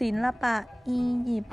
ศิลปะอียิปต์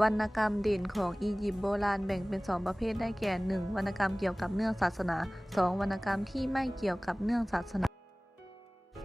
วรรณกรรมเด่นของอียิปต์โบราณแบ่งเป็น 2 ประเภทได้แก่ 1. วรรณกรรมเกี่ยวกับเนื่องศาสนา 2. วรรณกรรมที่ไม่เกี่ยวกับเนื่องศาสนา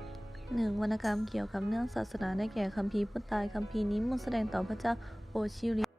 1. วรรณกรรมเกี่ยวกับเนื่องศาสนาได้แก่คัมภีร์พุทธตายคัมภีร์นี้มุ่งแสดงต่อพระเจ้าโอชิริ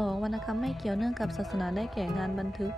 2. วรรณกรรมไม่เกี่ยวเนื่องกับศาสนาได้แก่งานบันทึก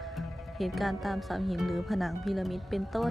เหตุการณ์ตามสาหินหรือผนังพีระมิดเป็นต้น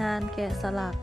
งานแกะสลัก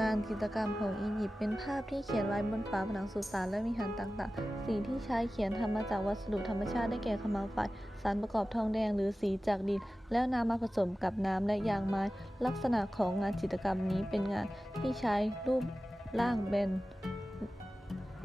งานจิตรกรรมของอียิปต์เป็นภาพที่เขียนไว้บนฝาผนังสุสานและวิหารต่างๆ สีที่ใช้เขียนทำมาจากวัสดุธรรมชาติได้แก่ขมเหลาไฟสารประกอบทองแดงหรือสีจากดิน แล้วนำมาผสมกับน้ำและยางไม้ ลักษณะของงานจิตรกรรมนี้เป็นงานที่ใช้รูปร่างแบน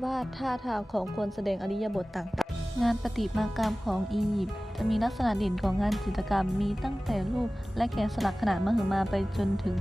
วาดท่าทางของคนแสดงอริยบทต่างๆ งานประติมากรรมของอียิปต์จะมีลักษณะเด่นของงานจิตรกรรมมีตั้งแต่รูปและแกะสลักขนาดมหึมาไปจนถึง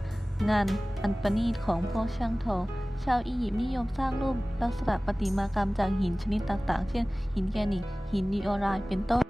งานอันประณีตของพวกช่างทอง ชาวอียิปต์นิยมสร้างรูปลักษณะประติมากรรมจากหินชนิดต่างๆ เช่น หินแกรนิตหินดิโอไรเป็นต้น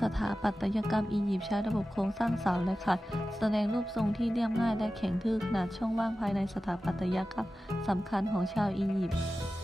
สถาปัตยกรรมอียิปต์ใช้ระบบโครงสร้างเสาและขัด แสดงรูปทรงที่เรียบง่ายและแข็งทื่อขนาดช่องว่างภายในสถาปัตยกรรมสำคัญของชาวอียิปต์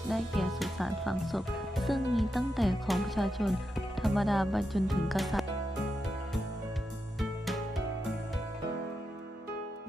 ได้แก่สุสานฝังศพ ซึ่งมีตั้งแต่ของประชาชน ธรรมดาไปจนถึงกษัตริย์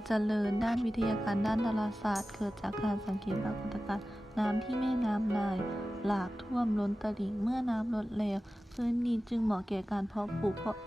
เจริญด้านวิทยาการด้านดาราศาสตร์ เกิดจากการสังเกตปรากฏการณ์น้ำที่แม่น้ำนาย หลากท่วมล้นตลิ่งเมื่อน้ำลดเร็วพื้นดินจึงเหมาะแก่การเพาะปลูกเพราะ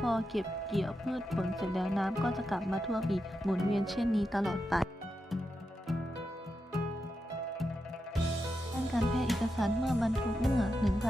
พอเก็บเกี่ยวพืชผลเสร็จแล้วน้ำก็จะกลับมาท่วมอีกหมุนเวียนเช่นนี้ตลอดไปด้านการแพทย์เอกสารเมื่อบรรทุกเมื่อ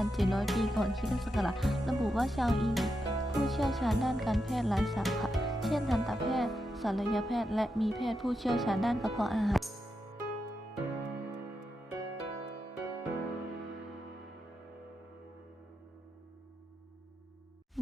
1,700 ปีก่อนคริสตศักราชระบุว่าชาวอียิปต์ผู้เชี่ยวชาญด้านการแพทย์หลายสาขาเช่นทันตแพทย์ ศัลยแพทย์ และมีแพทย์ผู้เชี่ยวชาญด้านกระเพาะอาหาร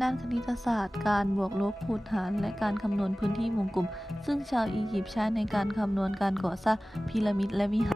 ด้านคณิตศาสตร์ การบวกลบคูณหาร และการคำนวณพื้นที่วงกลม ซึ่งชาวอียิปต์ใช้ในการคำนวณการก่อสร้างพีระมิดและวิหาร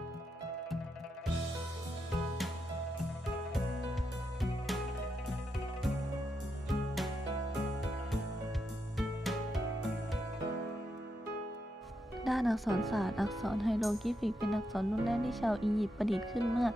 ด้านอักษรศาสตร์ อักษรไฮโรกริฟิก เป็นอักษรรุ่นแรกที่ชาวอียิปต์ประดิษฐ์ขึ้นเมื่อ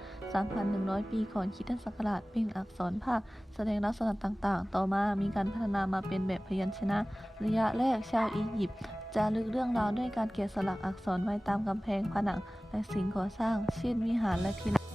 3,100 ปีก่อนคริสตศักราช เป็นอักษรภาพแสดงลักษณะต่างๆ ต่อมามีการพัฒนามาเป็นแบบพยัญชนะ ระยะแรกชาวอียิปต์จารึกเรื่องราวด้วยการแกะสลักอักษรไว้ตามกำแพงผนังและสิ่งก่อสร้าง เช่นวิหารและพิรา